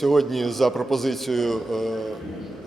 сьогодні за пропозицією е,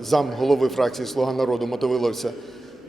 зам голови фракції Слуга народу Мотовиловця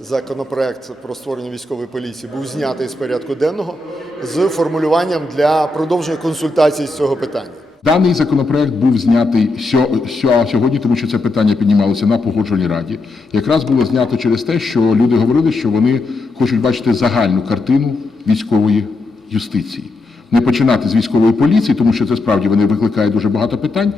законопроект про створення військової поліції був знятий з порядку денного з формулюванням для продовження консультацій з цього питання. Даний законопроект був знятий сьо- сьо- сьогодні, тому що це питання піднімалося на погоджувальній раді. Якраз було знято через те, що люди говорили, що вони хочуть бачити загальну картину військової юстиції. Не починати з військової поліції, тому що це справді вони викликають дуже багато питань,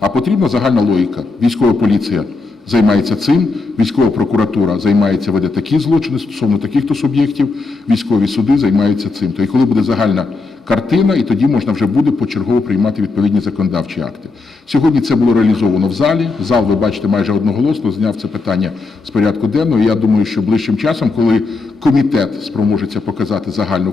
а потрібна загальна логіка. Військова поліція займається цим, військова прокуратура займається веде такі злочини стосовно таких-то суб'єктів, військові суди займаються цим. То і коли буде загальна картина, і тоді можна вже буде почергово приймати відповідні законодавчі акти. Сьогодні це було реалізовано в залі. Зал, ви бачите, майже одноголосно зняв це питання з порядку денного. Я думаю, що ближчим часом, коли комітет спроможеться показати загальну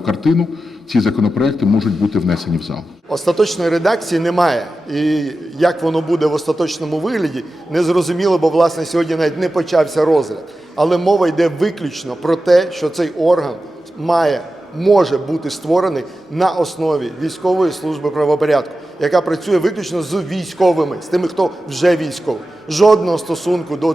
картину, ці законопроекти можуть бути внесені в зал. Остаточної редакції немає. І як воно буде в остаточному вигляді, не зрозуміло, бо власне сьогодні навіть не почався розгляд. Але мова йде виключно про те, що цей орган має. Може бути створений на основі військової служби правопорядку, яка працює виключно з військовими, з тими, хто вже військовий. Жодного стосунку до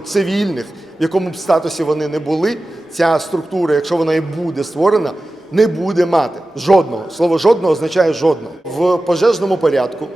цивільних, в якому б статусі вони не були, ця структура, якщо вона і буде створена, не буде мати жодного. Слово жодного означає жодного. В пожежному порядку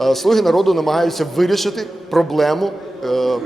е, слуги народу намагаються вирішити проблему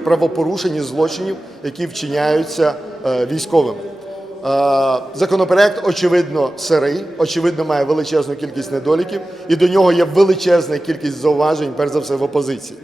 правопорушень і злочинів, які вчиняються е, військовими. Е, Законопроект, очевидно, сирий, очевидно, має величезну кількість недоліків, і до нього є величезна кількість зауважень, перш за все, в опозиції.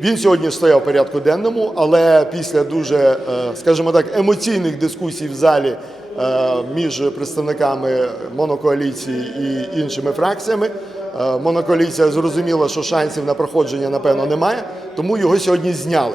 Він сьогодні стояв в порядку денному, але після дуже, е, скажімо так, емоційних дискусій в залі е, між представниками монокоаліції і іншими фракціями. Е, Монокоаліція зрозуміла, що шансів на проходження, напевно, немає, тому його сьогодні зняли.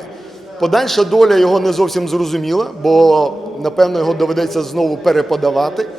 Подальша доля його не зовсім зрозуміла, бо напевно його доведеться знову переподавати. Е,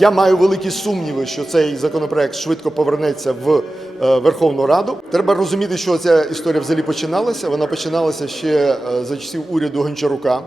Я маю великі сумніви, що цей законопроект швидко повернеться в е, Верховну Раду. Треба розуміти, що ця історія взагалі починалася. Вона починалася ще за часів уряду Гончарука,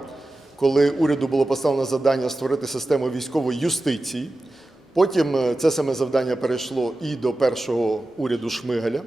коли уряду було поставлено завдання створити систему військової юстиції. Потім е, це саме завдання перейшло і до першого уряду Шмигаля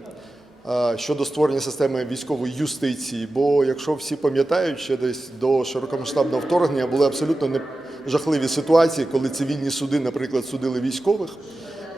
е, щодо створення системи військової юстиції. Бо, якщо всі пам'ятають, ще десь до широкомасштабного вторгнення були абсолютно не жахливі ситуації, коли цивільні суди, наприклад, судили військових.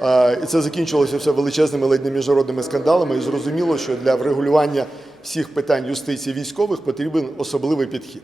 Е, І це закінчилося все величезними ледь не міжнародними скандалами. І зрозуміло, що для врегулювання всіх питань юстиції військових потрібен особливий підхід.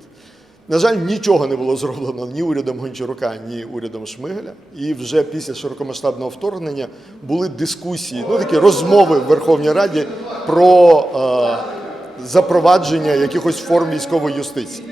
На жаль, нічого не було зроблено ні урядом Гончарука, ні урядом Шмигаля. І вже після широкомасштабного вторгнення були дискусії, ну такі розмови в Верховній Раді про е, запровадження якихось форм військової юстиції.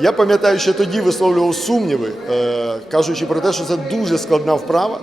Я пам'ятаю, що тоді висловлював сумніви, е, кажучи про те, що це дуже складна вправа,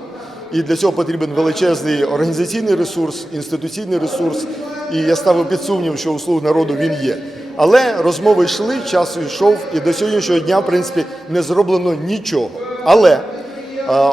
і для цього потрібен величезний організаційний ресурс, інституційний ресурс. І я ставив під сумнів, що у слуг народу він є. Але розмови йшли, час йшов, і до сьогоднішнього дня, в принципі, не зроблено нічого. Але е,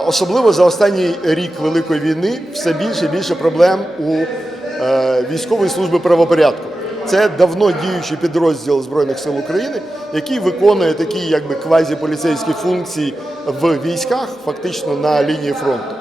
особливо за останній рік Великої війни все більше і більше проблем у е, військової служби правопорядку. Це давно діючий підрозділ Збройних сил України, який виконує такі якби квазіполіцейські функції в військах, фактично на лінії фронту.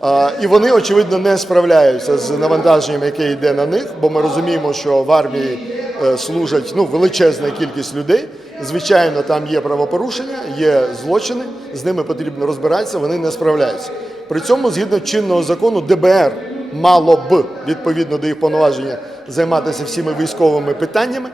А, І вони, очевидно, не справляються з навантаженням, яке йде на них, бо ми розуміємо, що в армії е, служать ну, величезна кількість людей. Звичайно, там є правопорушення, є злочини, з ними потрібно розбиратися, вони не справляються. При цьому, згідно чинного закону, ДБР мало б відповідно до їх повноваження займатися всіми військовими питаннями,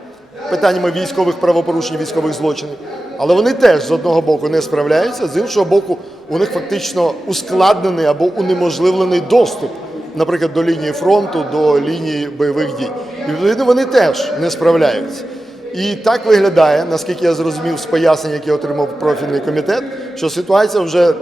питаннями військових правопорушень, військових злочинів. Але вони теж з одного боку не справляються, з іншого боку, у них фактично ускладнений або унеможливлений доступ, наприклад, до лінії фронту, до лінії бойових дій. Відповідно вони теж не справляються. І так виглядає, наскільки я зрозумів з пояснень, які отримав профільний комітет, що ситуація вже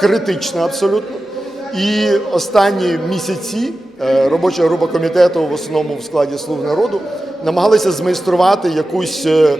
критична абсолютно. І останні місяці е, робоча група комітету, в основному в складі слуг народу, намагалися змайструвати якусь е,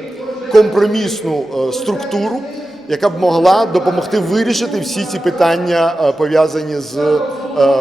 компромісну е, структуру, яка б могла допомогти вирішити всі ці питання, пов'язані з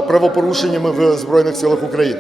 правопорушеннями в Збройних силах України.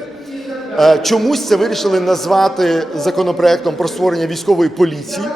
Е, Чомусь це вирішили назвати законопроектом про створення військової поліції.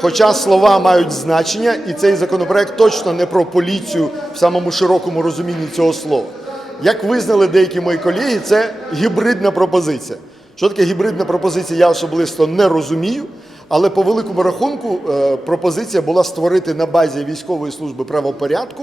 Хоча слова мають значення, і цей законопроект точно не про поліцію в самому широкому розумінні цього слова. Як визнали деякі мої колеги, це гібридна пропозиція. Що таке гібридна пропозиція, я особисто не розумію. Але по великому рахунку е, пропозиція була створити на базі військової служби правопорядку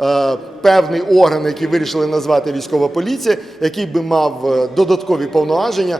е, певний орган, який вирішили назвати військова поліція, який би мав е, додаткові повноваження,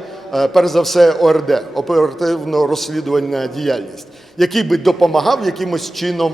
перш за все, ОРД, оперативно розслідувальна діяльність, який би допомагав якимось чином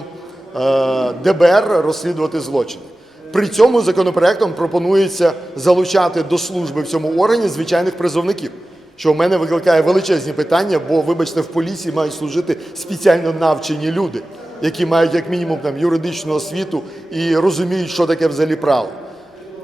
ДБР розслідувати злочини. При цьому законопроектом пропонується залучати до служби в цьому органі звичайних призовників, що в мене викликає величезні питання, бо, вибачте, в поліції мають служити спеціально навчені люди, які мають як мінімум там юридичну освіту і розуміють, що таке взагалі право.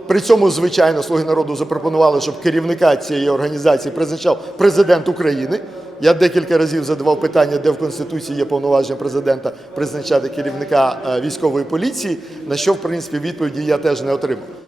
При цьому, звичайно, слуги народу запропонували, щоб керівника цієї організації призначав президент України. Я декілька разів задавав питання, де в Конституції є повноваження президента призначати керівника е, військової поліції, на що, в принципі, відповіді я теж не отримав.